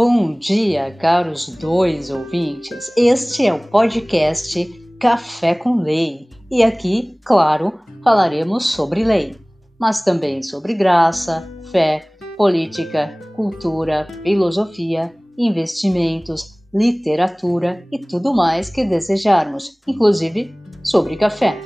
Bom dia, caros dois ouvintes. Este é o podcast Café com Lei e aqui, claro, falaremos sobre lei, mas também sobre graça, fé, política, cultura, filosofia, investimentos, literatura e tudo mais que desejarmos, inclusive sobre café.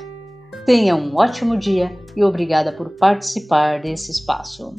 Tenha um ótimo dia e obrigada por participar desse espaço.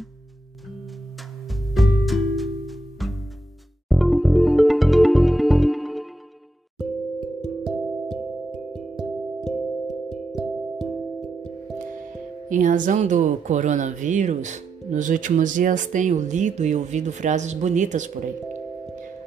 Razão do coronavírus, nos últimos dias tenho lido e ouvido frases bonitas por aí.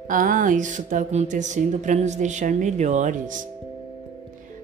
Ah, isso está acontecendo para nos deixar melhores.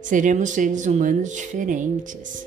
Seremos seres humanos diferentes.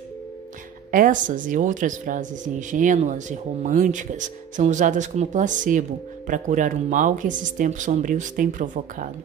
Essas e outras frases ingênuas e românticas são usadas como placebo para curar o mal que esses tempos sombrios têm provocado.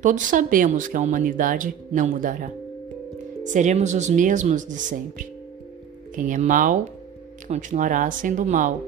Todos sabemos que a humanidade não mudará. Seremos os mesmos de sempre. Quem é mal continuará sendo mal.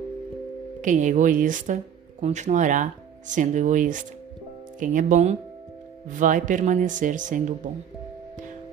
Quem é egoísta continuará sendo egoísta. Quem é bom vai permanecer sendo bom.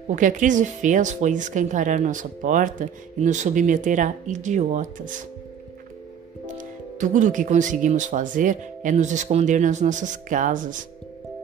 O que a crise fez foi escancarar nossa porta e nos submeter a idiotas. Tudo o que conseguimos fazer é nos esconder nas nossas casas,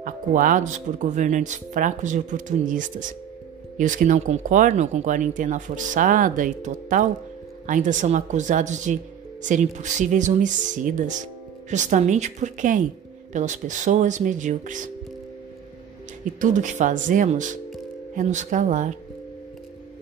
acuados por governantes fracos e oportunistas. E os que não concordam com quarentena forçada e total ainda são acusados de serem possíveis homicidas. Justamente por quem? Pelas pessoas medíocres. E tudo que fazemos é nos calar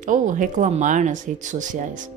ou reclamar nas redes sociais.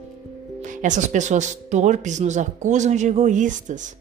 Essas pessoas torpes nos acusam de egoístas.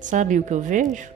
Sabem o que eu vejo?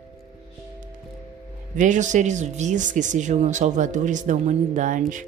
Vejo seres vis que se julgam salvadores da humanidade,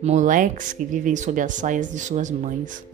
moleques que vivem sob as saias de suas mães,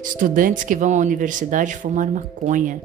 estudantes que vão à universidade fumar maconha,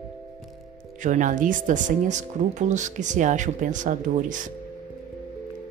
jornalistas sem escrúpulos que se acham pensadores.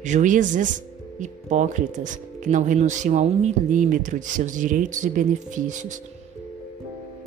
Juízes hipócritas que não renunciam a um milímetro de seus direitos e benefícios,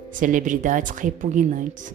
celebridades repugnantes,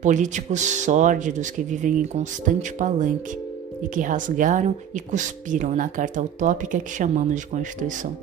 políticos sórdidos que vivem em constante palanque e que rasgaram e cuspiram na carta utópica que chamamos de Constituição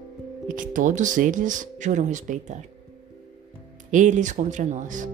e que todos eles juram respeitar. Eles contra nós.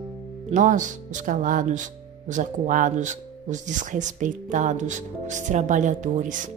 Nós, os calados, os acuados, os desrespeitados, os trabalhadores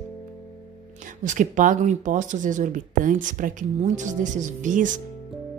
os que pagam impostos exorbitantes para que muitos desses vis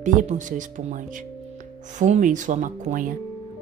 bebam seu espumante, fumem sua maconha,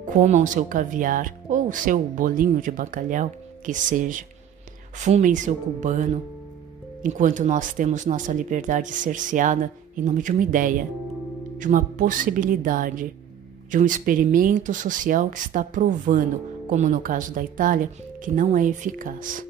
comam seu caviar ou seu bolinho de bacalhau, que seja, fumem seu cubano, enquanto nós temos nossa liberdade cerceada em nome de uma ideia, de uma possibilidade, de um experimento social que está provando, como no caso da Itália, que não é eficaz.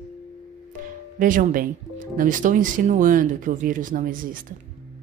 Vejam bem, não estou insinuando que o vírus não exista.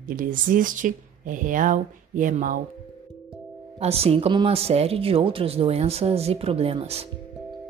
Ele existe, é real e é mau. Assim como uma série de outras doenças e problemas,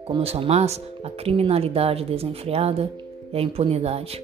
como são más a criminalidade desenfreada e a impunidade,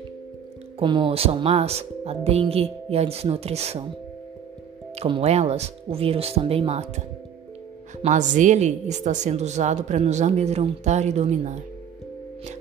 como são más a dengue e a desnutrição. Como elas, o vírus também mata. Mas ele está sendo usado para nos amedrontar e dominar.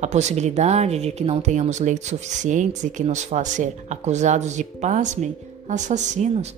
A possibilidade de que não tenhamos leitos suficientes e que nos faz ser acusados de, pasmem, assassinos.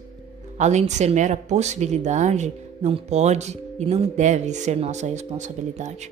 Além de ser mera possibilidade, não pode e não deve ser nossa responsabilidade.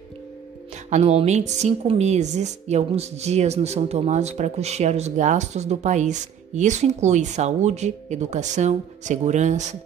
Anualmente, cinco meses e alguns dias nos são tomados para custear os gastos do país, e isso inclui saúde, educação, segurança.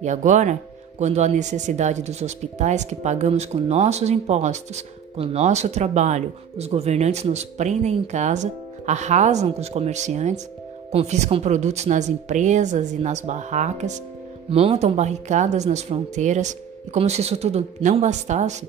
E agora, quando há necessidade dos hospitais que pagamos com nossos impostos, com nosso trabalho, os governantes nos prendem em casa, arrasam com os comerciantes, confiscam produtos nas empresas e nas barracas, montam barricadas nas fronteiras e, como se isso tudo não bastasse,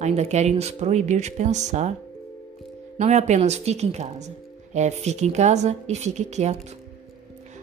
ainda querem nos proibir de pensar. Não é apenas fique em casa, é fique em casa e fique quieto.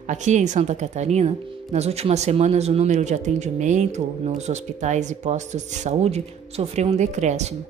Aqui em Santa Catarina, nas últimas semanas, o número de atendimento nos hospitais e postos de saúde sofreu um decréscimo.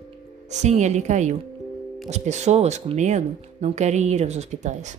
Sim, ele caiu. As pessoas, com medo, não querem ir aos hospitais.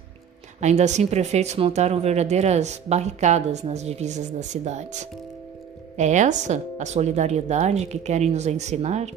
Ainda assim, prefeitos montaram verdadeiras barricadas nas divisas das cidades. É essa a solidariedade que querem nos ensinar?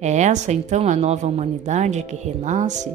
É essa então a nova humanidade que renasce?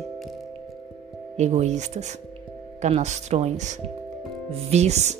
Egoístas, canastrões, vis.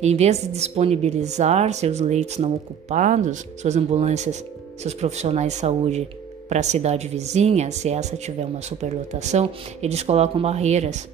Em vez de disponibilizar seus leitos não ocupados, suas ambulâncias, seus profissionais de saúde para a cidade vizinha, se essa tiver uma superlotação, eles colocam barreiras,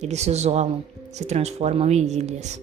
eles se isolam, se transformam em ilhas.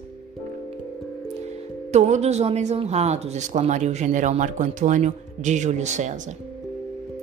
Todos homens honrados, exclamaria o general Marco Antônio de Júlio César.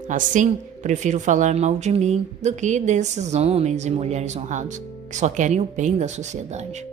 Assim, prefiro falar mal de mim do que desses homens e mulheres honrados que só querem o bem da sociedade.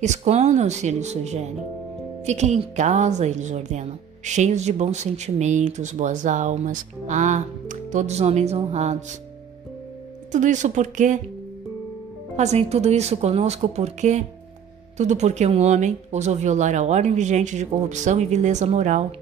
Escondam-se, eles sugerem. Fiquem em casa, eles ordenam, cheios de bons sentimentos, boas almas. Ah, todos homens honrados. Tudo isso por quê? Fazem tudo isso conosco por quê? Tudo porque um homem ousou violar a ordem vigente de corrupção e vileza moral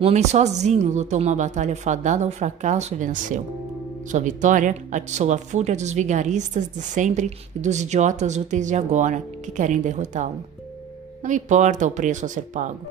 um homem sozinho lutou uma batalha fadada ao fracasso e venceu. Sua vitória atiçou a fúria dos vigaristas de sempre e dos idiotas úteis de agora que querem derrotá-lo. Não importa o preço a ser pago.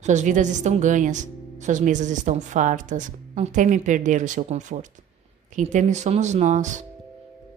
Suas vidas estão ganhas, suas mesas estão fartas, não temem perder o seu conforto. Quem teme somos nós.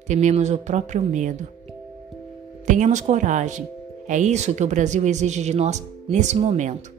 Tememos o próprio medo. Tenhamos coragem. É isso que o Brasil exige de nós nesse momento.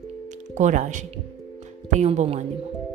Coragem. Tenha um bom ânimo.